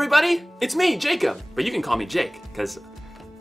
everybody, it's me, Jacob, but you can call me Jake, because,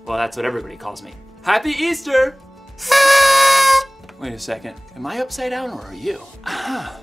well, that's what everybody calls me. Happy Easter! Wait a second, am I upside down or are you? Ah.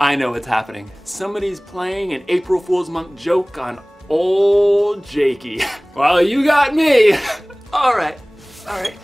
I know what's happening. Somebody's playing an April Fool's Month joke on old Jakey. Well, you got me! Alright, alright.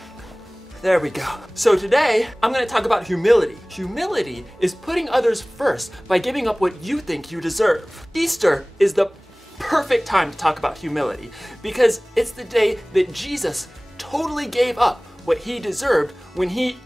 There we go. So today, I'm gonna talk about humility. Humility is putting others first by giving up what you think you deserve. Easter is the perfect time to talk about humility because it's the day that Jesus totally gave up what he deserved when he.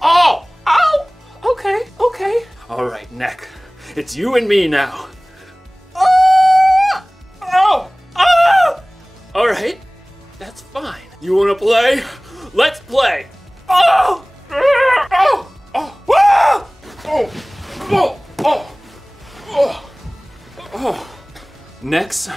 Oh! Ow! Okay, okay. Alright, neck. It's you and me now. Ah! Oh! Ah! Alright, that's fine. You wanna play? Let's play! Oh! Oh! Oh! Oh! Oh! Oh! Oh! Oh! Oh! Necks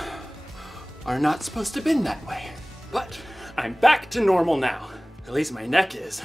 are not supposed to bend that way. But I'm back to normal now. At least my neck is.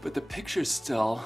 But the picture's still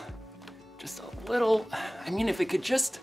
just a little. I mean, if it could just.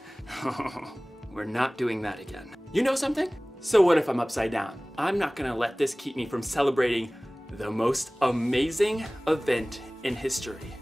We're not doing that again. You know something? So, what if I'm upside down? I'm not gonna let this keep me from celebrating the most amazing event in history.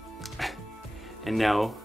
And no,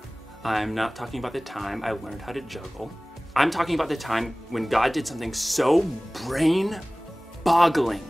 I'm not talking about the time I learned how to juggle. I'm talking about the time when God did something so brain boggling,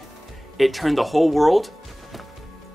it turned the whole world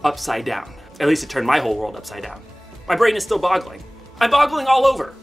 upside down. At least it turned my whole world upside down. My brain is still boggling. I'm boggling all over.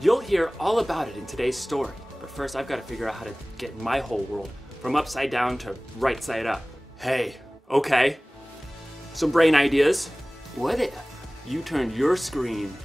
You'll hear all about it in today's story. But first, I've got to figure out how to get my whole world from upside down to right side up. Hey, okay. Some brain ideas. What if you turned your screen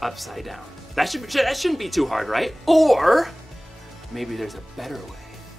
upside down? That should that shouldn't be too hard, right? Or maybe there's a better way.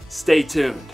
Stay tuned.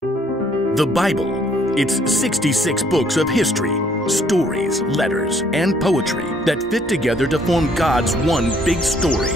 The Bible. It's 66 books of history, stories, letters, and poetry that fit together to form God's one big story.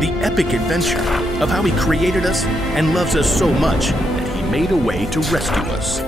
The epic adventure of how He created us and loves us so much that He made a way to rescue us.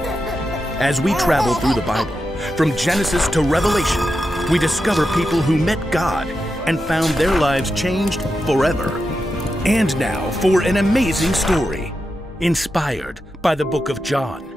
As we travel through the Bible, from Genesis to Revelation, we discover people who met God and found their lives changed forever. And now for an amazing story, inspired by the book of John,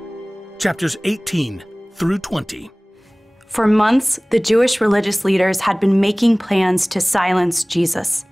chapters 18 through 20. For months, the Jewish religious leaders had been making plans to silence Jesus.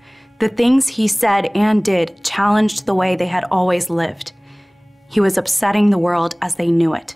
The things he said and did challenged the way they had always lived. He was upsetting the world as they knew it.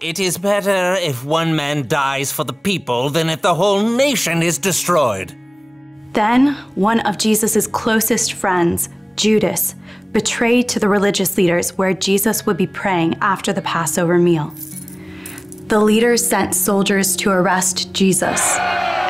It is better if one man dies for the people than if the whole nation is destroyed. Then, one of Jesus' closest friends, Judas, betrayed to the religious leaders where Jesus would be praying after the Passover meal. The leaders sent soldiers to arrest Jesus,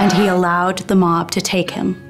and he allowed the mob to take him.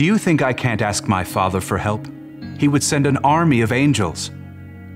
Do you think I can't ask my Father for help? He would send an army of angels.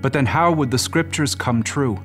But then how would the scriptures come true?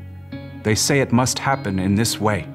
They say it must happen in this way.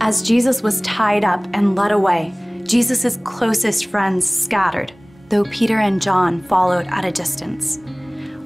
As Jesus was tied up and led away, Jesus' closest friends scattered, though Peter and John followed at a distance.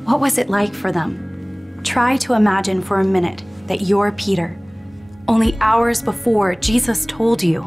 What was it like for them? Try to imagine for a minute that you're Peter. Only hours before, Jesus told you,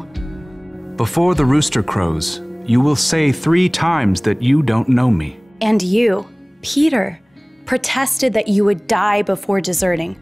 Before the rooster crows, you will say three times that you don't know me. and you, Peter, protested that you would die before deserting.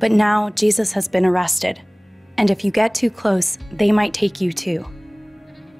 But now Jesus has been arrested, and if you get too close, they might take you too.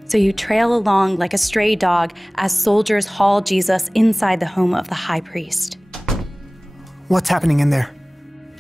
So you trail along like a stray dog as soldiers haul Jesus inside the home of the high priest. What's happening in there?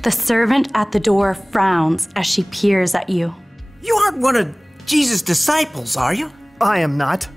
The servant at the door frowns as she peers at you. You aren't one of Jesus' disciples, are you? I am not.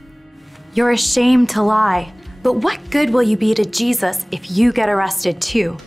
You're ashamed to lie, but what good will you be to Jesus if you get arrested too?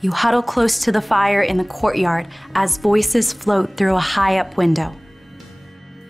You huddle close to the fire in the courtyard as voices float through a high up window.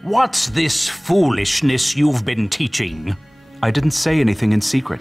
What's this foolishness you've been teaching? I didn't say anything in secret.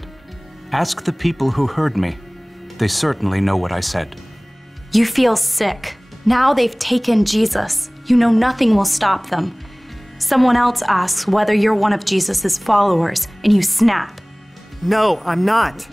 Ask the people who heard me. They certainly know what I said. You feel sick. Now they've taken Jesus. You know nothing will stop them. Someone else asks whether you're one of Jesus' followers, and you snap. No, I'm not.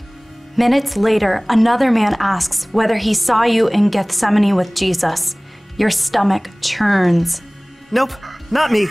Minutes later, another man asks whether he saw you in Gethsemane with Jesus. Your stomach churns. Nope, not me.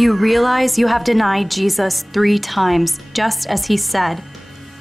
You realize you have denied Jesus three times, just as he said,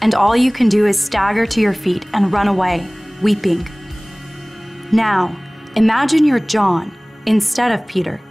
and all you can do is stagger to your feet and run away, weeping. Now, imagine you're John instead of Peter.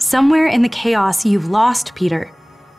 Somewhere in the chaos, you've lost Peter.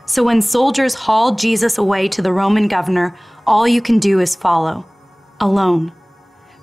So when soldiers haul Jesus away to the Roman governor, all you can do is follow, alone.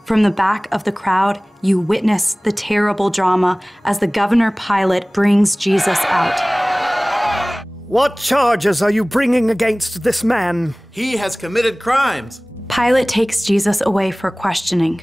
From the back of the crowd, you witness the terrible drama as the governor Pilate brings Jesus out. What charges are you bringing against this man? He has committed crimes. Pilate takes Jesus away for questioning.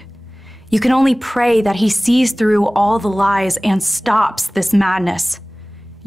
You can only pray that he sees through all the lies and stops this madness.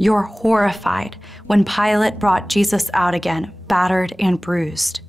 You're horrified when Pilate brought Jesus out again, battered and bruised.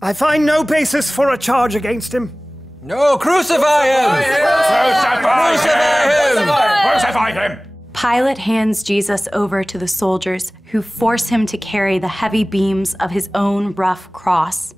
I find no basis for a charge against him. No, crucify him! Crucify him! Crucify him! Pilate hands Jesus over to the soldiers who force him to carry the heavy beams of his own rough cross.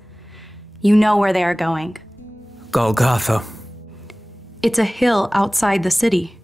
You know where they are going. Golgotha. It's a hill outside the city.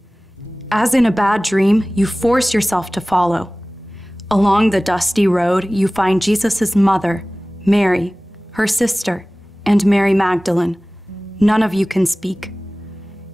As in a bad dream, you force yourself to follow. Along the dusty road, you find Jesus' mother, Mary, her sister, and Mary Magdalene. None of you can speak.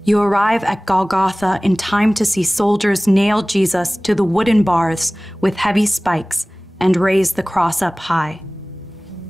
You arrive at Golgotha in time to see soldiers nail Jesus to the wooden bars with heavy spikes and raise the cross up high.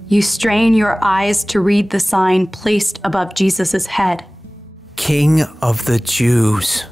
You strain your eyes to read the sign placed above Jesus' head. King of the Jews.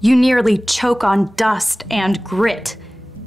You nearly choke on dust and grit.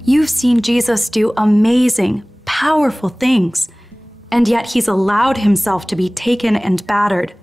You've seen Jesus do amazing, powerful things, and yet he's allowed himself to be taken and battered.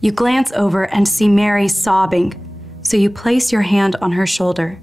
You glance over and see Mary sobbing, so you place your hand on her shoulder.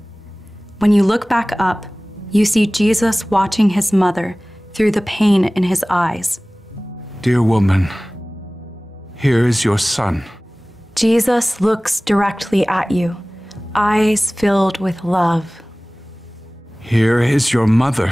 When you look back up, you see Jesus watching his mother through the pain in his eyes. Dear woman, here is your son. Jesus looks directly at you, eyes filled with love. Here is your mother.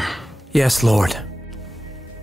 Yes, Lord.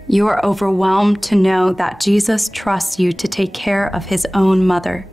You are overwhelmed to know that Jesus trusts you to take care of his own mother.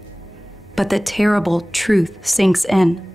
But the terrible truth sinks in.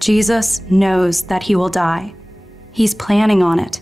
Jesus knows that he will die. He's planning on it,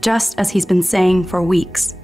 just as he's been saying for weeks.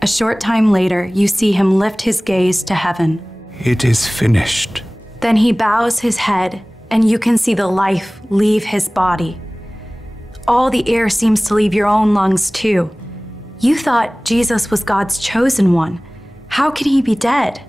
A short time later, you see him lift his gaze to heaven. It is finished. Then he bows his head, and you can see the life leave his body. All the air seems to leave your own lungs, too. You thought Jesus was God's chosen one. How can he be dead?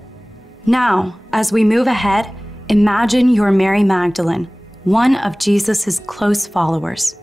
Now, as we move ahead, imagine you're Mary Magdalene, one of Jesus' close followers.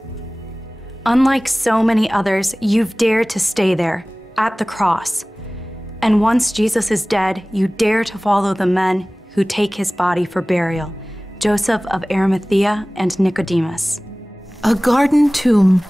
Unlike so many others, you've dared to stay there, at the cross. And once Jesus is dead, you dare to follow the men who take his body for burial Joseph of Arimathea and Nicodemus. A garden tomb.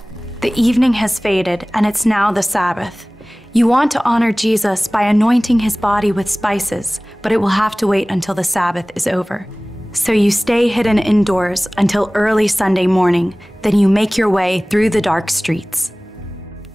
The evening has faded, and it's now the Sabbath. You want to honor Jesus by anointing his body with spices, but it will have to wait until the Sabbath is over. So you stay hidden indoors until early Sunday morning, then you make your way through the dark streets.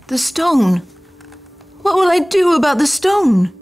The stone. What will I do about the stone?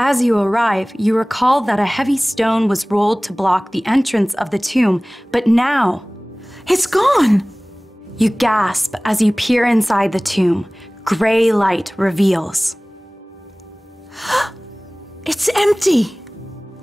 As you arrive, you recall that a heavy stone was rolled to block the entrance of the tomb, but now It's gone. you gasp as you peer inside the tomb. Gray light reveals. It's empty.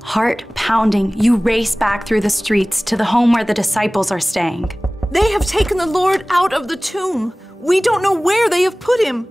Heart pounding, you race back through the streets to the home where the disciples are staying. They have taken the Lord out of the tomb. We don't know where they have put him.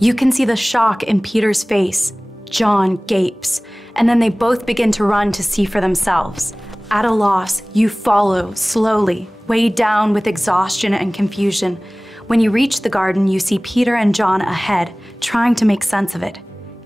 You can see the shock in Peter's face. John gapes, and then they both begin to run to see for themselves. At a loss, you follow slowly, weighed down with exhaustion and confusion. When you reach the garden, you see Peter and John ahead, trying to make sense of it.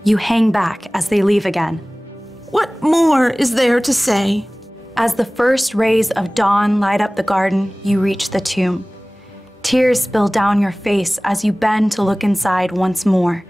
You hang back as they leave again. What more is there to say? As the first rays of dawn light up the garden, you reach the tomb. Tears spill down your face as you bend to look inside once more.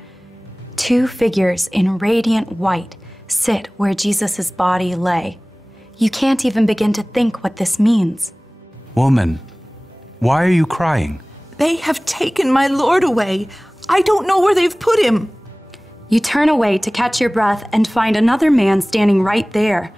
Two figures in radiant white sit where Jesus' body lay. You can't even begin to think what this means. Woman, why are you crying? They have taken my Lord away. I don't know where they've put him. You turn away to catch your breath and find another man standing right there.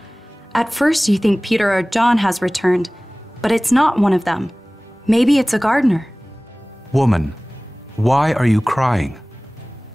At first, you think Peter or John has returned, but it's not one of them. Maybe it's a gardener. Woman, why are you crying?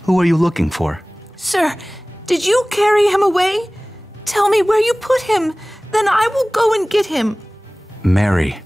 Who are you looking for? Sir, did you carry him away? Tell me where you put him, then I will go and get him. Mary.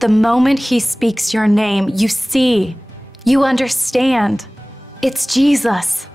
The moment he speaks your name, you see, you understand. It's Jesus.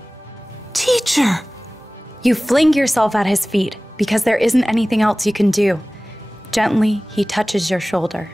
Teacher! You fling yourself at his feet because there isn't anything else you can do. Gently, he touches your shoulder.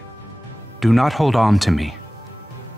Do not hold on to me.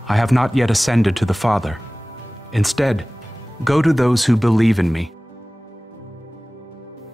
I have not yet ascended to the Father. Instead, go to those who believe in me.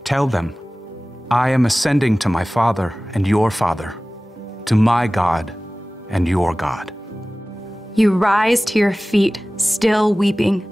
Tell them, I am ascending to my Father and your Father, to my God and your God. You rise to your feet, still weeping,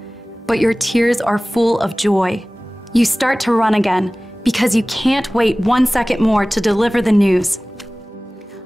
but your tears are full of joy. You start to run again because you can't wait one second more to deliver the news.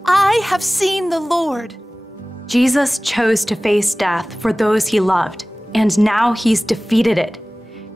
I have seen the Lord. Jesus chose to face death for those he loved, and now he's defeated it.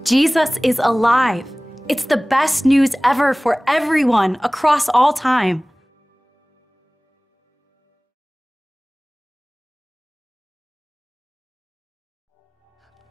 Jesus is alive. It's the best news ever for everyone across all time.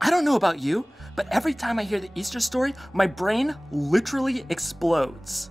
I don't know about you, but every time I hear the Easter story, my brain literally explodes.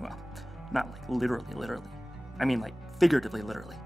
Well, not like literally, literally. I mean like figuratively, literally.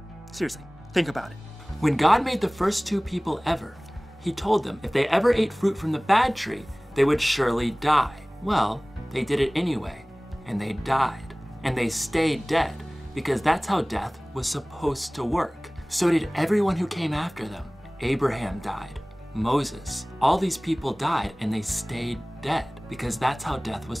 Seriously, think about it. When God made the first two people ever, he told them if they ever ate fruit from the bad tree, they would surely die. Well, they did it anyway, and they died. And they stayed dead, because that's how death was supposed to work. So did everyone who came after them. Abraham died, Moses. All these people died and they stayed dead, because that's how death was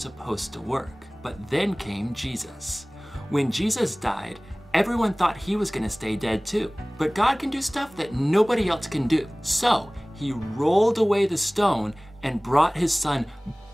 supposed to work. But then came Jesus. When Jesus died, everyone thought he was going to stay dead too. But God can do stuff that nobody else can do. So he rolled away the stone and brought his son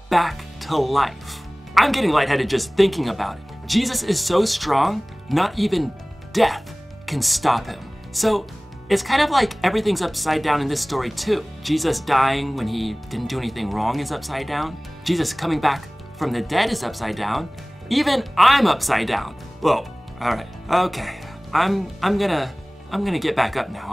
back to life. I'm getting lightheaded just thinking about it. Jesus is so strong, not even death can stop him. So it's kind of like everything's upside down in this story too. Jesus dying when he didn't do anything wrong is upside down. Jesus coming back from the dead is upside down. Even I'm upside down. Whoa, all right, okay. I'm I'm gonna I'm gonna get back up now.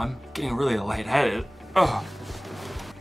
I'm getting really lightheaded. Oh.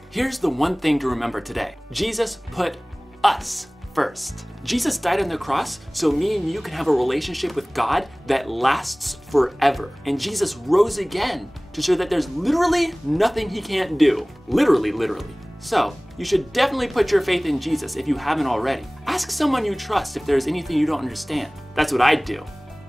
Here's the one thing to remember today. Jesus put us first. Jesus died on the cross so me and you can have a relationship with God that lasts forever. And Jesus rose again to show that there's literally nothing he can't do. Literally, literally. So, you should definitely put your faith in Jesus if you haven't already. Ask someone you trust if there's anything you don't understand. That's what I'd do.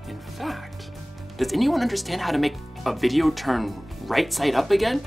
In fact, does anyone understand how to make a video turn right side up again?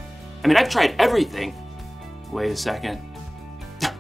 I mean, I've tried everything. Wait a second.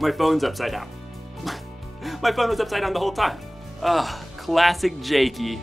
My phone's upside down. My phone was upside down the whole time. Ugh, classic Jakey.